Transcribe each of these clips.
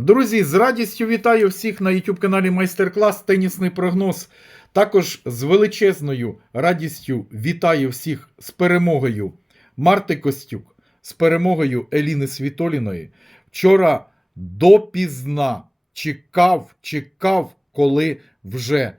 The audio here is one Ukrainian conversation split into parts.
Друзі, з радістю вітаю всіх на YouTube каналі Майстер-клас Тенісний прогноз. Також з величезною радістю вітаю всіх з перемогою Марти Костюк, з перемогою Еліни Світоліної. Вчора допізна чекав, чекав, коли вже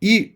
і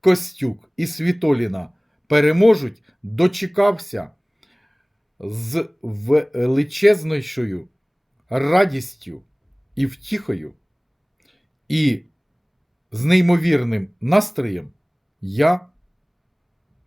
Костюк, і Світоліна переможуть, дочекався з величезною радістю і втіхою, і з неймовірним настроєм я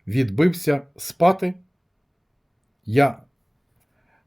відбився спати. Я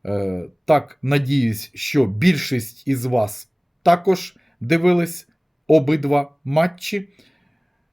е, так надіюсь, що більшість із вас також дивились обидва матчі,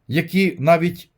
які навіть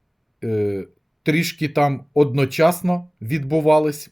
е, трішки там одночасно відбувались.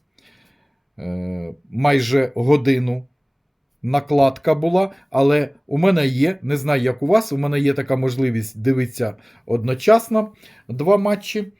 Е, майже годину накладка була, але у мене є, не знаю, як у вас, у мене є така можливість дивитися одночасно два матчі.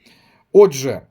Отже,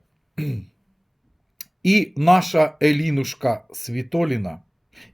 і наша Елінушка Світоліна,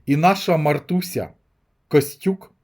і наша Мартуся Костюк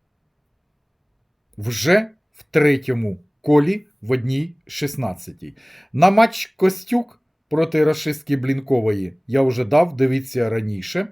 вже в третьому колі в одній 16. На матч Костюк проти Рашистки Блінкової я вже дав, дивіться раніше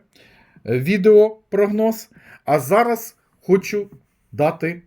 відео прогноз. А зараз хочу дати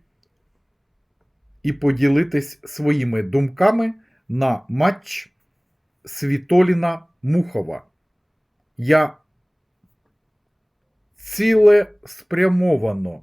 і поділитись своїми думками на матч Світоліна Мухова. Я цілеспрямовано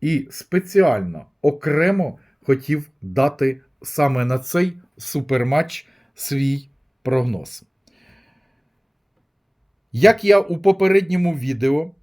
і спеціально окремо хотів дати саме на цей суперматч свій прогноз. Як я у попередньому відео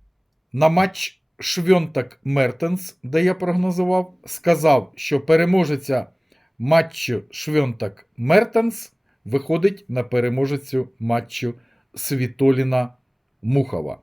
на матч Швьонтак Мертенс, де я прогнозував, сказав, що переможеця матчу Швьонтак Мертенс виходить на переможецю матчу Світоліна Мухова.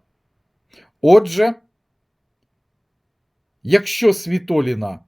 Отже, якщо Світоліна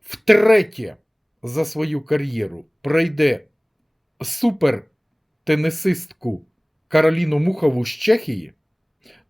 втретє за свою кар'єру пройде супертенісистку Кароліну Мухову з Чехії,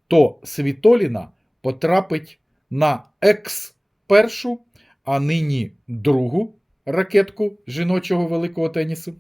то Світоліна потрапить на екс першу, а нині другу ракетку жіночого великого тенісу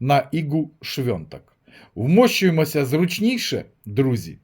на Ігу Швьонтак. Вмощуємося зручніше, друзі.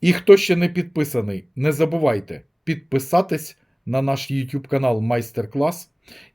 І хто ще не підписаний, не забувайте підписатись на наш YouTube канал Майстер-клас.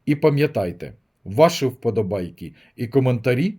І пам'ятайте, ваші вподобайки і коментарі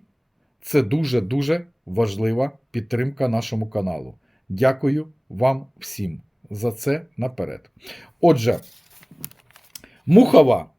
це дуже-дуже важлива підтримка нашому каналу. Дякую вам всім за це наперед. Отже, Мухова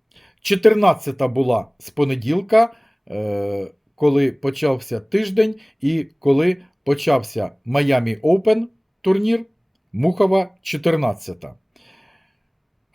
14-та була з понеділка, е, коли почався тиждень, і коли почався Miami Open турнір, Мухова 14.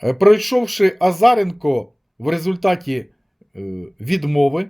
Е, Пройшовши Азаренко в результаті е, відмови,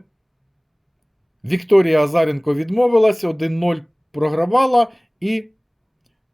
Вікторія Азаренко відмовилась, 1-0 програвала і,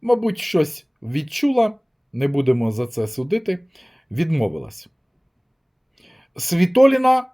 мабуть, щось відчула. Не будемо за це судити. Відмовилась. Світоліна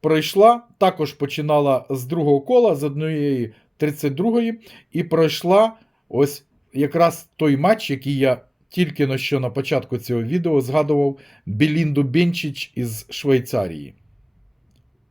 пройшла, також починала з другого кола, з однієї 32-ї, і пройшла ось якраз той матч, який я тільки на що на початку цього відео згадував Белінду Бенчич із Швейцарії.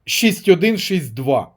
6-1, 6-2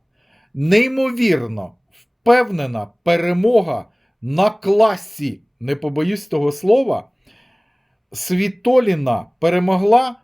неймовірно впевнена перемога на класі, не побоюсь того слова, Світоліна перемогла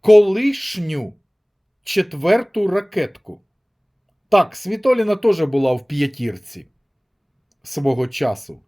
колишню четверту ракетку. Так, Світоліна теж була в п'ятірці свого часу.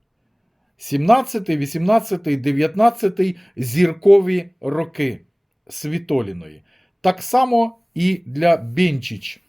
17, 18, 19 зіркові роки Світоліної. Так само і для Бенчич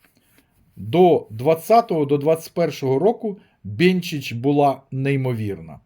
до 20 до 21 року Бенчич була неймовірна.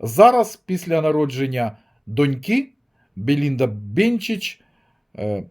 Зараз, після народження доньки, Белінда Бенчич е,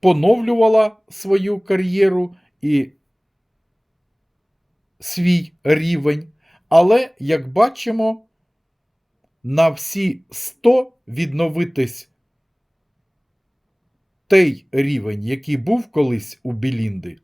поновлювала свою кар'єру і свій рівень. Але, як бачимо, на всі 100 відновитись той рівень, який був колись у Білінди,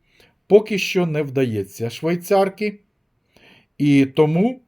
поки що не вдається швейцарки. І тому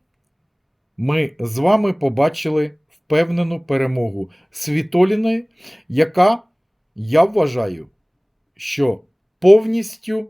ми з вами побачили впевнену перемогу Світоліної, яка, я вважаю, що повністю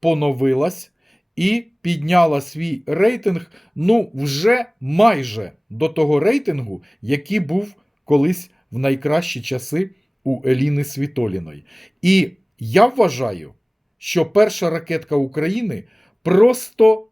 поновилась і підняла свій рейтинг, ну, вже майже до того рейтингу, який був колись в найкращі часи у Еліни Світоліної. І я вважаю, що перша ракетка України просто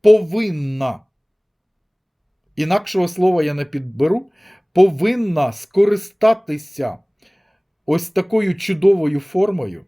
повинна, інакшого слова я не підберу, повинна скористатися ось такою чудовою формою,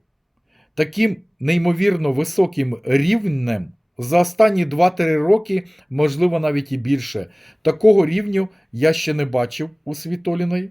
таким неймовірно високим рівнем. За останні 2-3 роки, можливо, навіть і більше. Такого рівню я ще не бачив у Світоліної.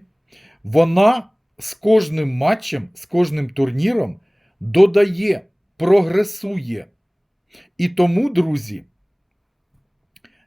Вона з кожним матчем, з кожним турніром додає, прогресує. І тому, друзі,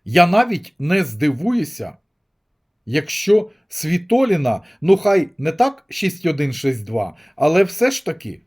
я навіть не здивуюся, якщо Світоліна, ну хай не так 6-1-6-2, але все ж таки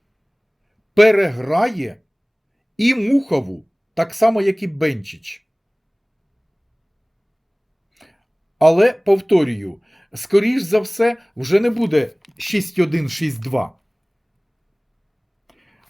переграє і Мухову, так само, як і Бенчич. Але повторюю, скоріш за все, вже не буде 6-1-6-2.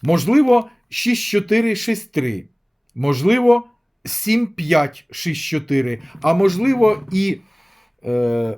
Можливо, 6-4-6-3. Можливо, 7-5-6-4. А можливо, і е,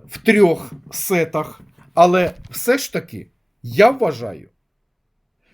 в трьох сетах. Але все ж таки, я вважаю,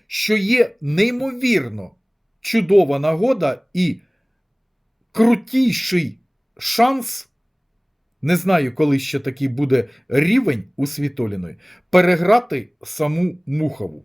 що є неймовірно чудова нагода і крутіший шанс. Не знаю, коли ще такий буде рівень у Світоліної, переграти саму Мухову.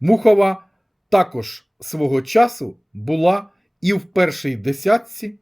Мухова також свого часу була і в першій десятці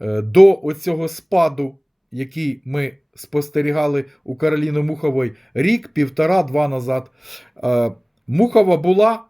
е, до оцього спаду, який ми спостерігали у Кароліни Мухової рік, півтора-два назад. Е, Мухова була,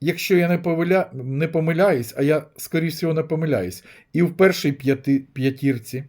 якщо я не, повиля... не помиляюсь, а я, скоріш всього, не помиляюсь, і в першій п'яти... п'ятірці.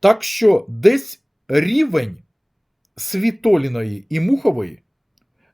Так що десь рівень Світоліної і Мухової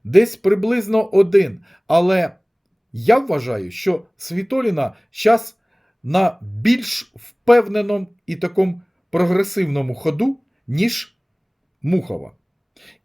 десь приблизно один. Але я вважаю, що Світоліна зараз на більш впевненому і такому прогресивному ходу, ніж Мухова.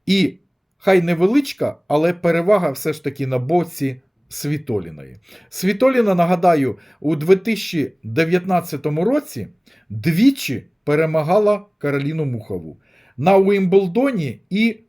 І хай невеличка, але перевага все ж таки на боці Світоліної. Світоліна, нагадаю, у 2019 році двічі перемагала Кароліну Мухову на Уімблдоні і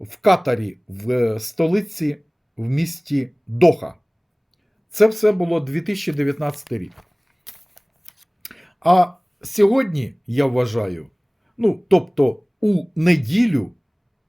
в Катарі, в е, столиці в місті Доха. Це все було 2019 рік. А сьогодні, я вважаю, ну, тобто у неділю,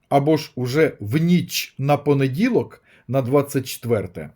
або ж уже в ніч на понеділок, на 24,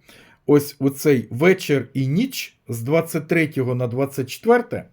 ось у цей вечір і ніч з 23 на 24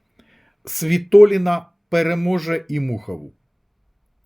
Світоліна переможе і Мухову.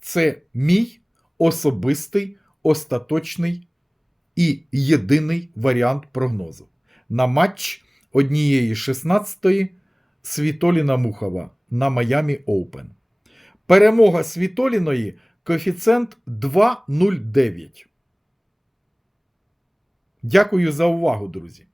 Це мій особистий, остаточний і єдиний варіант прогнозу. На матч однієї 16-ї Світоліна Мухова на Майамі Оупен. Перемога Світоліної коефіцієнт 2,09. Дякую за увагу, друзі.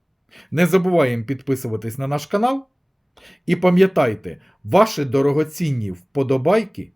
Не забуваємо підписуватись на наш канал. І пам'ятайте, ваші дорогоцінні вподобайки,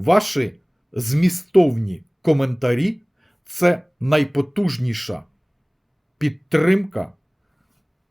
ваші змістовні коментарі це найпотужніша підтримка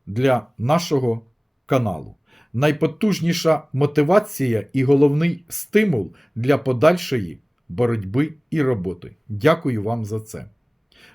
для нашого каналу. Найпотужніша мотивація і головний стимул для подальшої боротьби і роботи. Дякую вам за це.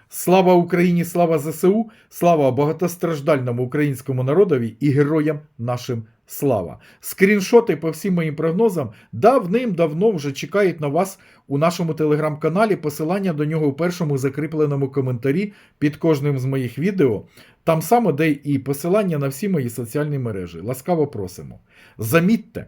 Слава Україні, слава ЗСУ, слава багатостраждальному українському народові і героям нашим слава. Скріншоти по всім моїм прогнозам давним-давно вже чекають на вас у нашому телеграм-каналі. Посилання до нього у першому закріпленому коментарі під кожним з моїх відео. Там само, де і посилання на всі мої соціальні мережі. Ласкаво просимо. Замітьте,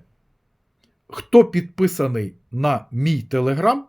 хто підписаний на мій телеграм,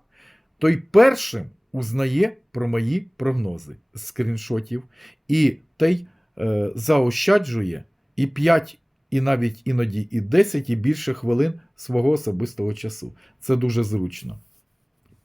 той першим узнає про мої прогнози з скріншотів, і той е, заощаджує і 5, і навіть іноді і 10 і більше хвилин свого особистого часу. Це дуже зручно.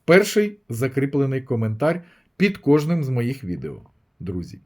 Перший закріплений коментар під кожним з моїх відео, друзі.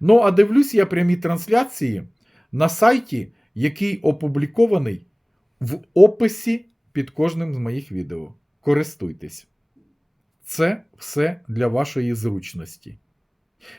Ну, а дивлюсь я прямі трансляції на сайті, який опублікований в описі під кожним з моїх відео. Користуйтесь. Це все для вашої зручності.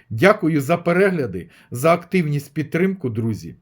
Дякую за перегляди, за активність підтримку, друзі.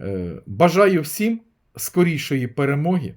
Е, Бажаю всім скорішої перемоги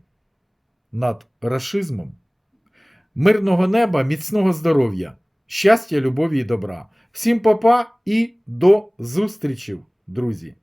над рашизмом, мирного неба, міцного здоров'я, щастя, любові і добра. Всім папа і до зустрічі, друзі!